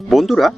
বন্ধুরা,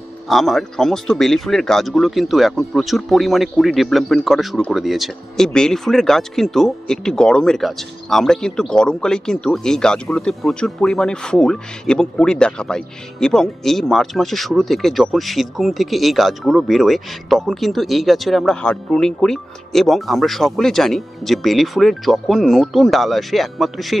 আমার সমস্ত বেলি ফুলের গাছগুলো কিন্তু এখন প্রচুর পরিমাণে কুড়ি ডেভেলপমেন্ট করা শুরু করে দিয়েছে। এই বেলি ফুলের গাছ কিন্তু একটি গরমের গাছ। আমরা কিন্তু গরমকালেই কিন্তু এই গাছগুলোতে প্রচুর পরিমাণে ফুল এবং কুড়ি দেখা পাই। এবং এই মার্চ মাসের শুরু থেকে যখন শীতঘুম থেকে এই গাছগুলো বেরোয়, তখন কিন্তু এই গাছের আমরা হার্ড প্রুনিং করি এবং আমরা সকলে জানি যে বেলি ফুলের যখন নতুন ডাল আসে, একমাত্র সেই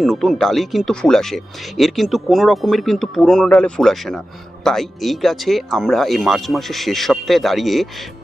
নতুন ডালেই কিন্তু ফুল আসে। এর কিন্তু কোনো রকমের কিন্তু পুরনো ডালে ফুল আসে না। তাই এই গাছে আমরা এই মার্চ মাসের শেষ সপ্তাহে দাঁড়িয়ে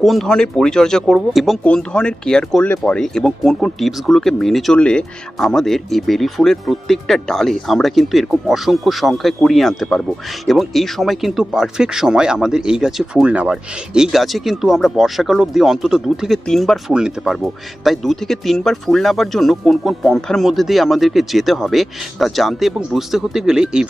কোন ধরনের পরিচর্যা করব এবং কোন ধরনের কেয়ার করলে পরে এবং কোন কোন টিপসগুলোকে মেনে চললে আমাদের এই বেলি ফুলের প্রত্যেকটা ডালে আমরা কিন্তু এরকম অসংখ্য সংখ্যায় কুড়িয়ে আনতে পারব। এবং এই সময় কিন্তু পারফেক্ট সময় আমাদের এই গাছে ফুল নেওয়ার। এই গাছে কিন্তু আমরা বর্ষাকাল অবধি অন্তত দু থেকে তিনবার ফুল নিতে পারব। তাই দু থেকে তিনবার ফুল নেওয়ার জন্য কোন কোন পন্থার মধ্যে দিয়ে আমাদেরকে যেতে হবে তা জানতে এবং বুঝতে হতে গেলে এই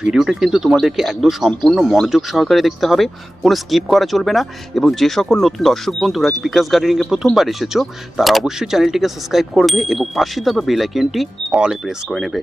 ভিডিওটা কিন্তু তোমাদেরকে একদম সম্পূর্ণ মনোযোগ সহকারে দেখতে হবে। কোনো স্কিপ করা চলবে না এবং যে সকল নতুন দর্শক বন্ধুরা বিকাশ গার্ডেনিংয়ে প্রথমবার এসেছ, তারা অবশ্যই চ্যানেলটিকে সাবস্ক্রাইব করবে এবং পাশে দেওয়া বেল আইকনটি অলে প্রেস করে নেবে।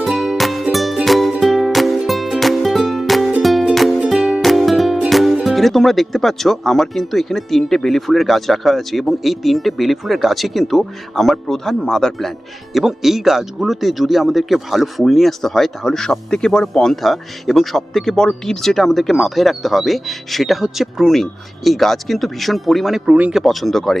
এখানে তোমরা দেখতে পাচ্ছ, আমার কিন্তু এখানে তিনটে বেলি ফুলের গাছ রাখা আছে এবং এই তিনটে বেলি ফুলের গাছে কিন্তু আমার প্রধান মাদার প্ল্যান্ট এবং এই গাছগুলোতে যদি আমাদেরকে ভালো ফুল নিয়ে আসতে হয়, তাহলে সবথেকে বড় পন্থা এবং সবথেকে বড় টিপস যেটা আমাদেরকে মাথায় রাখতে হবে, সেটা হচ্ছে প্রুনিং এই গাছ কিন্তু ভীষণ পরিমাণে প্রুনিংকে পছন্দ করে।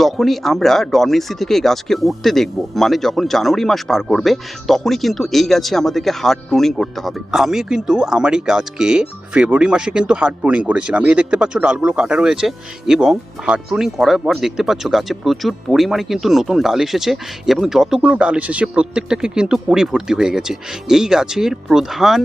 যখনই আমরা ডরমেন্সি থেকে এই গাছকে উঠতে দেখব মানে যখন জানুয়ারি মাস পার করবে, তখনই কিন্তু এই গাছে আমাদেরকে হার্ড প্রুনিং করতে হবে। আমি কিন্তু আমার এই গাছকে ফেব্রুয়ারি মাসে কিন্তু হার্ড প্রুনিং করেছিলাম। এই দেখতে পাচ্ছ, ডালগুলো কাটা রয়েছে এবং হার্ড প্রুনিং করার পর দেখতে পাচ্ছ গাছে প্রচুর পরিমাণে কিন্তু নতুন ডাল এসেছে এবং যতগুলো ডাল এসেছে প্রত্যেকটাকে কিন্তু কুড়ি ভর্তি হয়ে গেছে। এই গাছের প্রধান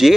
যে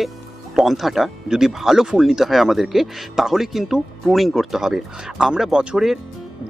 পন্থাটা, যদি ভালো ফুল নিতে হয় আমাদেরকে, তাহলে কিন্তু প্রুনিং করতে হবে। আমরা বছরের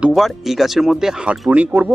দুবার এই গাছের মধ্যে হার্ড প্রুনিং করব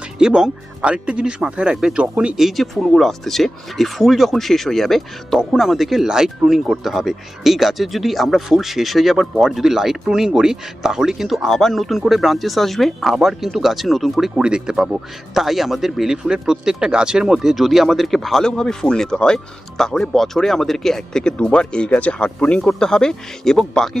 এবং আরেকটা জিনিস মাথায় রাখবে, যখনই এই যে ফুলগুলো আসতেছে, এই ফুল যখন শেষ হয়ে যাবে, তখন আমাদেরকে লাইট প্রুনিং করতে হবে। এই গাছের যদি আমরা ফুল শেষ হয়ে যাবার পর যদি লাইট প্রুনিং করি, তাহলে কিন্তু আবার নতুন করে ব্রাঞ্চেস আসবে, আবার কিন্তু গাছে নতুন করে কুড়ি দেখতে পাবো। তাই আমাদের বেলি ফুলের প্রত্যেকটা গাছের মধ্যে যদি আমাদেরকে ভালোভাবে ফুল নিতে হয়, তাহলে বছরে আমাদেরকে এক থেকে দুবার এই গাছে হার্ড প্রুনিং করতে হবে এবং বাকি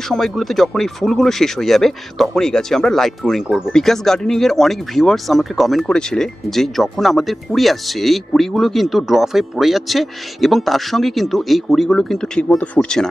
সময়গুলোতে যখন এই ফুলগুলো শেষ হয়ে যাবে, তখন এই গাছে আমরা লাইট প্রুনিং করব। বিকাশ গার্ডেনিংয়ের অনেক ভিউয়ার্স আমাকে কমেন্ট করেছিলে যে যখন আমাদের কুড়ি আসছে, এই কুড়িগুলো কিন্তু ড্রপ হয়ে পড়ে যাচ্ছে এবং তার সঙ্গে কিন্তু এই কুড়িগুলো কিন্তু ঠিকমতো ফুটছে না।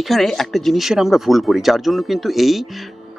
এখানে একটা জিনিসের আমরা ভুল করি, যার জন্য কিন্তু এই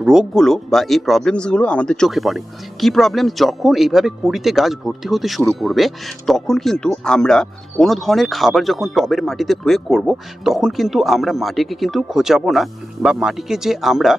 রোগগুলো বা এই প্রবলেমসগুলো আমাদের চোখে পড়ে। কি প্রবলেম যখন এইভাবে কুড়িতে গাছ ভর্তি হতে শুরু করবে, তখন কিন্তু আমরা কোনো ধরনের খাবার যখন টবের মাটিতে প্রয়োগ করব, তখন কিন্তু আমরা মাটিকে কিন্তু খোঁচাবো না বা মাটিকে যে আমরা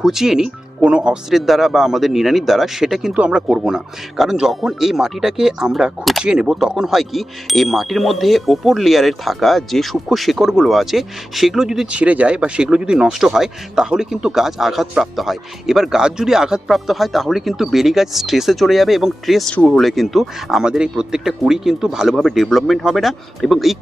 খুঁচিয়ে নিই কোনো অস্ত্রের দ্বারা বা আমাদের নিড়ানির দ্বারা সেটা কিন্তু আমরা করব না। কারণ যখন এই মাটিটাকে আমরা খুঁচিয়ে নেব, তখন হয় কি, এই মাটির মধ্যে ওপর লেয়ারের থাকা যে সূক্ষ্ম শেকড়গুলো আছে, সেগুলো যদি ছিঁড়ে যায় বা সেগুলো যদি নষ্ট হয়, তাহলে কিন্তু গাছ আঘাতপ্রাপ্ত হয়। এবার গাছ যদি আঘাতপ্রাপ্ত হয়, তাহলে কিন্তু বেলি গাছ স্ট্রেসে চলে যাবে এবং স্ট্রেস শুরু হলে কিন্তু আমাদের এই প্রত্যেকটা কুড়ি কিন্তু ভালোভাবে ডেভেলপমেন্ট হবে না এবং এই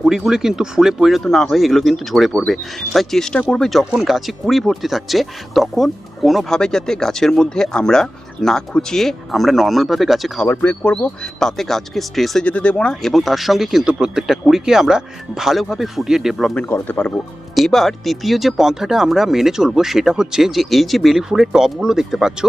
কুড়িগুলো কিন্তু ফুলে পরিণত না হয়ে এগুলো কিন্তু ঝরে পড়বে। তাই চেষ্টা করবে যখন গাছে কুড়ি ভর্তি থাকছে, তখন কোনোভাবে যাতে গাছের মধ্যে আমরা না খুঁচিয়ে আমরা নর্মালভাবে গাছে খাবার প্রয়োগ করব, তাতে গাছকে স্ট্রেসে যেতে দেবো না এবং তার সঙ্গে কিন্তু প্রত্যেকটা কুড়িকে আমরা ভালোভাবে ফুটিয়ে ডেভেলপমেন্ট করাতে পারব। এবার তৃতীয় যে পন্থাটা আমরা মেনে চলবো সেটা হচ্ছে যে এই যে বেলি ফুলের টবগুলো দেখতে পাচ্ছ,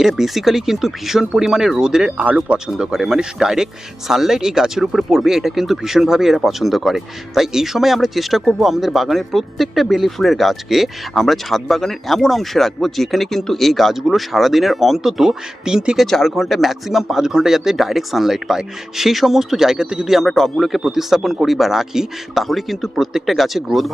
এরা বেসিক্যালি কিন্তু ভীষণ পরিমাণে রোদের আলো পছন্দ করে। মানে ডাইরেক্ট সানলাইট এই গাছের উপরে পড়বে, এটা কিন্তু ভীষণভাবে এরা পছন্দ করে। তাই এই সময় আমরা চেষ্টা করব আমাদের বাগানের প্রত্যেকটা বেলি ফুলের গাছকে আমরা ছাদ বাগানের এমন অংশে রাখব, যেখানে কিন্তু এই গাছগুলো সারাদিনের অন্তত তিন থেকে চার ঘণ্টা ম্যাক্সিমাম পাঁচ ঘণ্টা যাতে ডাইরেক্ট সানলাইট পায়। সেই সমস্ত জায়গাতে যদি আমরা টবগুলোকে প্রতিস্থাপন করি বা রাখি, তাহলে কিন্তু প্রত্যেকটা গাছে গ্রোথ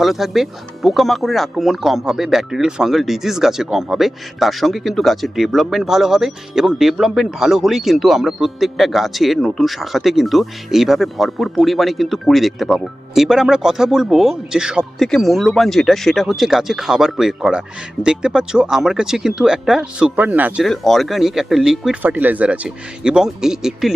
ভালো থাকবে। পোকামাকড়ের আক্রমণ কম হবে ব্যাকটেরিয়াল ফাঙ্গাল ডিজিজ গাছে কম হবে, তার সঙ্গে কিন্তু গাছের ডেভেলপমেন্ট ভালো হবে এবং ডেভেলপমেন্ট ভালো হলেই কিন্তু আমরা প্রত্যেকটা গাছের নতুন শাখাতে কিন্তু এইভাবে ভরপুর পরিমাণে কিন্তু কুড়ি দেখতে পাবো। এবার আমরা কথা বলব যে সব থেকে মূল্যবান যেটা, সেটা হচ্ছে গাছে খাবার প্রয়োগ করা। দেখতে পাচ্ছ, আমার কাছে কিন্তু একটা সুপার ন্যাচারাল অর্গানিক একটা লিকুইড ফার্টিলাইজার আছে এবং এই একটি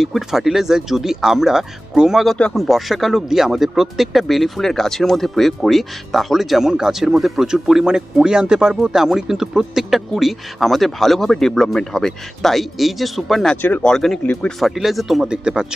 লিকুইড ফার্টিলাইজার যদি আমরা ক্রমাগত এখন বর্ষাকাল অবধি আমাদের প্রত্যেকটা বেলি ফুলের গাছের মধ্যে প্রয়োগ করি, তাহলে যেমন গাছের মধ্যে প্রচুর পরিমাণে কুড়ি আনতে পারব, তেমনই কিন্তু প্রত্যেকটা কুড়ি আমাদের ভালোভাবে ডেভেলপমেন্ট হবে। তাই এই যে super natural organic liquid fertiliser তোমরা দেখতে পাচ্ছ,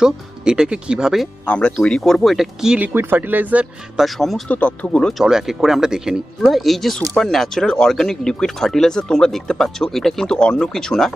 এটাকে কীভাবে আমরা তৈরি করব, এটা কি লিকুইড ফার্টিলাইজার, তার সমস্ত তথ্যগুলো চলো এক এক করে আমরা দেখে নিই। তোমরা এই যে super natural organic liquid fertiliser তোমরা দেখতে পাচ্ছ, এটা কিন্তু অন্য কিছু না,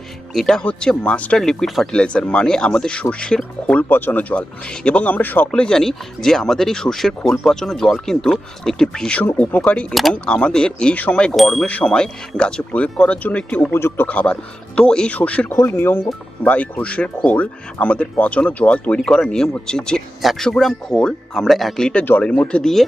এটা হচ্ছে মাস্টার লিকুইড ফার্টিলাইজার মানে আমাদের শস্যের খোল পচানো জল। এবং আমরা সকলে জানি যে আমাদের এই শস্যের খোল পচানো জল কিন্তু একটি ভীষণ উপকারী এবং আমাদের এই সময় গরমের সময় গাছে প্রয়োগ করার জন্য একটি উপযুক্ত খাবার। তো এই সর্ষের খোল নিয়ম বা এই শস্যের খোল আমাদের পচানো জল তৈরি করার নিয়ম হচ্ছে যে একশো গ্রাম খোল আমরা এক লিটার জলের মধ্যে দিয়ে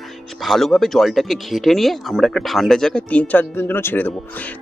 ভালোভাবে জলটাকে ঘেটে নিয়ে আমরা একটা ঠান্ডা জায়গায় তিন চার দিনের জন্য ছেড়ে দেবো।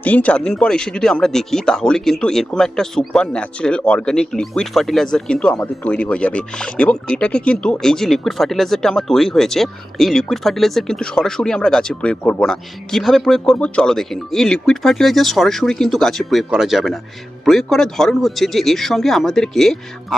তিন চার দিন পর এসে যদি আমরা দেখি, তাহলে কিন্তু এরকম একটা super natural organic liquid fertiliser কিন্তু আমাদের তৈরি হয়ে যাবে। এবং এটাকে কিন্তু এই যে লিকুইড ফার্টিলাইজারটা আমার তৈরি হয়েছে, এই লিকুইড ফার্টিলাইজার কিন্তু সরাসরি আমরা গাছে প্রয়োগ করব না। কীভাবে প্রয়োগ করব? চলো দেখে নিই। এই লিকুইড ফার্টিলাইজার সরাসরি কিন্তু গাছে প্রয়োগ করা যাবে না। প্রয়োগ করার ধরন হচ্ছে যে, এর সঙ্গে আমাদেরকে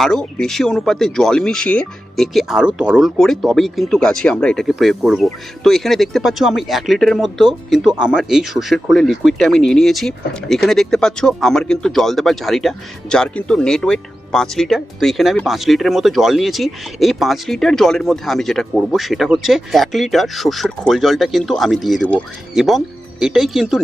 আরও বেশি অনুপাতে জল মিশিয়ে একে আরও তরল করে তবেই কিন্তু গাছে আমরা এটাকে প্রয়োগ করব। তো এখানে দেখতে পাচ্ছ আমি এক লিটারের মধ্যে কিন্তু আমার এই সর্ষের খোলের লিকুইডটা আমি নিয়ে নিয়েছি। এখানে দেখতে পাচ্ছ আমার কিন্তু জল দেবার ঝাড়িটা, যার কিন্তু নেট ওয়েট পাঁচ লিটার, তো এখানে আমি পাঁচ লিটারের মতো জল নিয়েছি। এই পাঁচ লিটার জলের মধ্যে আমি যেটা করব সেটা হচ্ছে এক লিটার শস্যের খোল জলটা কিন্তু আমি দিয়ে দেবো। এবং এটাই কিন্তু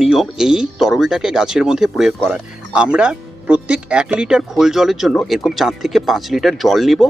নিয়ম এই তরলটাকে গাছের মধ্যে প্রয়োগ করার। আমরা প্রত্যেক এক লিটার খোল জলের জন্য এরকম চার থেকে পাঁচ লিটার জল নিব।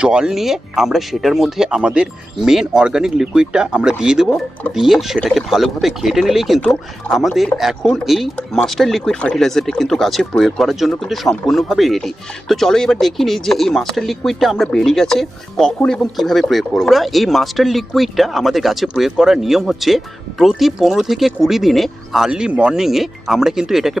জল নিয়ে আমরা সেটার মধ্যে আমাদের মেন অর্গানিক লিকুইডটা আমরা দিয়ে দেবো। দিয়ে সেটাকে ভালোভাবে ঘেটে নিলেই কিন্তু আমাদের এখন এই মাস্টার লিকুইড ফার্টিলাইজারটা কিন্তু গাছে প্রয়োগ করার জন্য কিন্তু সম্পূর্ণভাবে রেডি তো চলো এবার দেখি নিই যে এই মাস্টার লিকুইডটা আমরা বেরি গেছে, কখন এবং কীভাবে প্রয়োগ করব? আমরা এই মাস্টার লিকুইডটা আমাদের গাছে প্রয়োগ করার নিয়ম হচ্ছে প্রতি পনেরো থেকে কুড়ি দিনে আর্লি মর্নিংয়ে আমরা কিন্তু এটাকে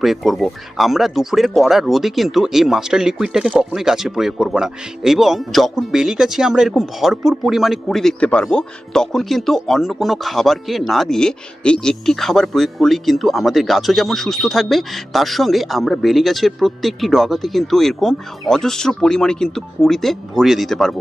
প্রয়োগ করব। আমরা দুপুরের কড়া রোদে কিন্তু এই মাস্টার লিকুইডটাকে কখনোই গাছে প্রয়োগ করব না। এবং যখন বেলি গাছে আমরা এরকম ভরপুর পরিমাণে কুড়ি দেখতে পারব, তখন কিন্তু অন্য কোনো খাবারকে না দিয়ে এই একটি খাবার প্রয়োগ করলেই কিন্তু আমাদের গাছও যেমন সুস্থ থাকবে, তার সঙ্গে আমরা বেলি গাছের প্রত্যেকটি ডগাতে কিন্তু এরকম অজস্র পরিমাণে কিন্তু কুড়িতে ভরিয়ে দিতে পারব।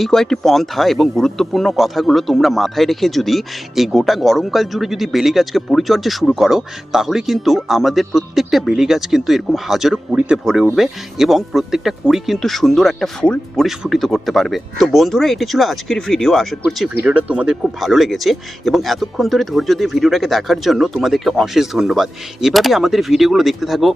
এই কয়েকটি পন্থা এবং গুরুত্বপূর্ণ কথাগুলো তোমরা মাথায় রেখে যদি এই গোটা গরমকাল জুড়ে যদি বেলি গাছকে পরিচর্যা শুরু করো, তাহলে কিন্তু আমাদের প্রত্যেকটা বেলি গাছ কিন্তু এরকম হাজারো কুড়িতে ভরে উঠবে এবং প্রত্যেকটা কুড়ি কিন্তু সুন্দর একটা ফুল পরিস্ফুটিত করতে পারবে। তো বন্ধুরা, এটি ছিল আজকের ভিডিও। আশা করছি ভিডিওটা তোমাদের খুব ভালো লেগেছে এবং এতক্ষণ ধরে ধৈর্য দিয়ে ভিডিওটাকে দেখার জন্য তোমাদেরকে অশেষ ধন্যবাদ। এভাবেই আমাদের ভিডিওগুলো দেখতে থাকো,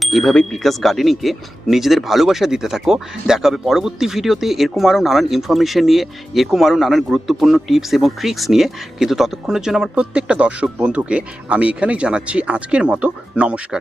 এভাবেই বিকাশ গার্ডেনিংকে নিজেদের ভালোবাসা দিতে থাকো। দেখা হবে পরবর্তী ভিডিওতে এরকম আরও নানান ইনফরমেশন নিয়ে, এরকম আরও নানান গুরুত্বপূর্ণ টিপস এবং ট্রিক্স নিয়ে। কিন্তু ততক্ষণের জন্য আমার প্রত্যেকটা দর্শক বন্ধুকে আমি এখানেই জানাচ্ছি আজকের মতো। নমস্কার।